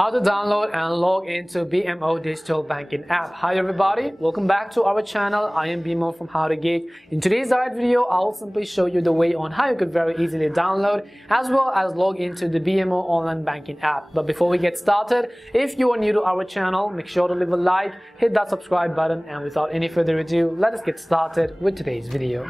how to download and log into BMO Digital Banking app. Hi everybody, welcome back to our channel. I am BMO from How to Geek. In today's guide video, I'll simply show you the way on how you could very easily download as well as log into the BMO online banking app. But before we get started, if you are new to our channel, make sure to leave a like, hit that subscribe button and without any further ado, let us get started with today's video.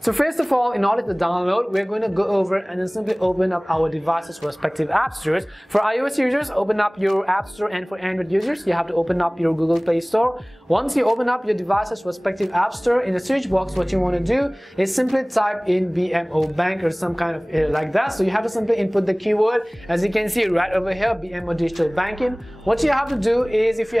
So first of all, in order to download, we're going to go over and then simply open up our device's respective app stores. For iOS users, open open up your App Store and for Android users, you have to open up your Google Play Store. Once you open up your device's respective App Store, in the search box, what you want to do is simply type in BMO Bank or some kind of uh, like that. So you have to simply input the keyword. As you can see right over here, BMO Digital Banking. What you have to do is if you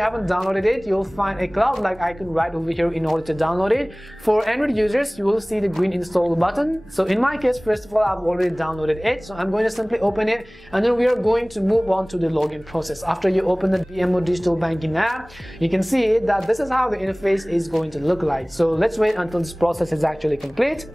haven't downloaded it, you'll find a cloud-like icon right over here in order to download it. For Android users, you will see the green install button. So in my case, first of all, I've already downloaded it. So I'm going to simply open it and then we are going to move on to the login process. After you open the BMO Digital Banking app, you can see that this is how the interface is going to look like. So let's wait until this process is actually complete.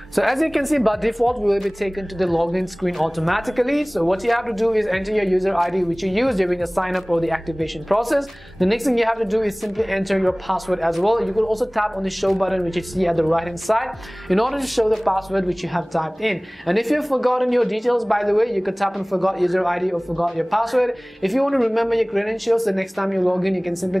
So as you can see by default we will be taken to the login screen automatically. So what you have to do is enter your user ID which you use during the sign up or the activation process. The next thing you have to do is simply enter your password as well. You could also tap on the show button which you see at the right hand side in order to show the password which you have typed in. And if you've forgotten your details by the way you could tap on forgot user ID or forgot your password. If you want to remember your credentials the next time you log in you can simply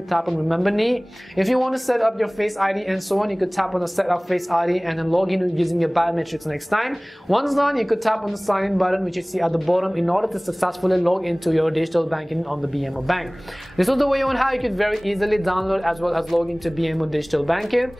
tap on remember me. If you want to set up your face ID and so on you could tap on the set up face ID and then log in using your biometrics next time. Once done, you could tap on the sign in button which you see at the bottom in order to successfully log into your digital banking on the BMO Bank. This was the way on how you could very easily download as well as log into BMO Digital Banking.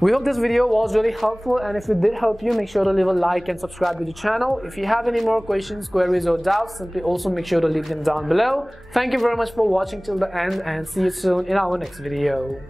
We hope this video was really helpful and if it did help you, make sure to leave a like and subscribe to the channel. If you have any more questions, queries or doubts, simply also make sure to leave them down below. Thank you very much for watching till the end and see you soon in our next video.